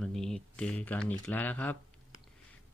วันนี้เจอกันอีกแล้วนะครับ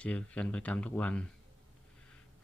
เจอกันประจำทุกวัน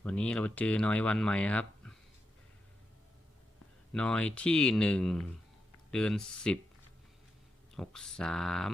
วันนี้เราเจอน้อยวันใหม่ครับ น้อยที่หนึ่งเดือนสิบหกสาม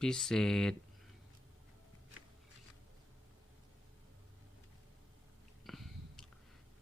พิเศษ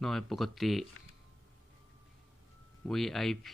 น้อยปกติ VIP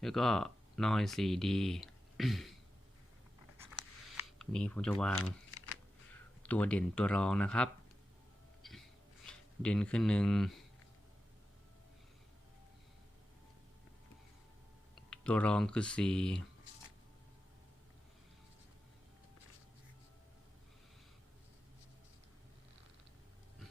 แล้วก็น้อย 4D นี่ผมจะวางตัวเด่นตัวรองนะครับ เด่นขึ้นหนึ่งตัวรองคือ 4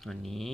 วันนี้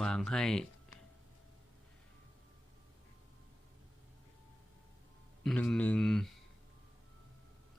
วางให้ หนึ่งหนึ่ง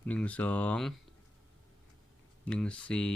หนึ่งสอง หนึ่งสี่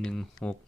หนึ่งหก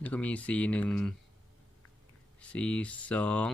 แล้วก็มีสี่หนึ่ง สี่สอง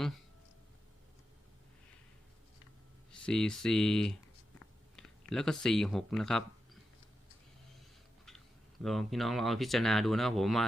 สี่สี่ แล้วก็สี่หกนะครับ ลองพี่น้องลองเอาพิจารณาดูนะครับผมว่า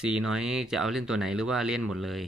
สีน้อยจะเอาเล่นตัวไหนหรือว่าเล่นหมดเลย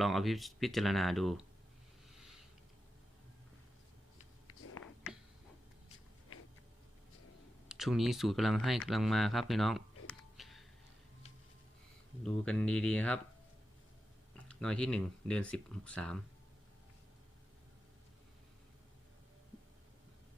ลองเอาพิพจารณาดูช่วงนี้สูตรกำลังให้กำลังมาครับพี่น้อง ดูกันดีๆครับน่อยที่หนึ่งเดือนสิบหกสาม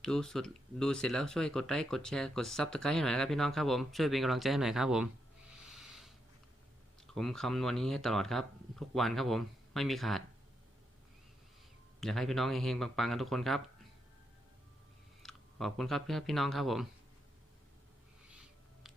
ดูสุดดูเสร็จแล้วช่วยกดไลค์กดแชร์กดซับสไครต์ให้หน่อยนะครับพี่น้องครับผมช่วยเป็นกำลังใจให้หน่อยครับผม ผมคำนวณนี้ให้ตลอดครับ ทุกวันครับผมไม่มีขาด อยากให้พี่น้องเฮงๆปังๆกันทุกคนครับ ขอบคุณครับพี่พี่น้องครับผม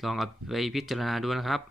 ลองเอาไปพิจารณาดูนะครับ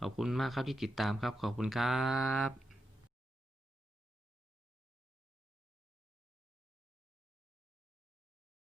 ขอบคุณมากครับที่ติดตามครับ ขอบคุณครับ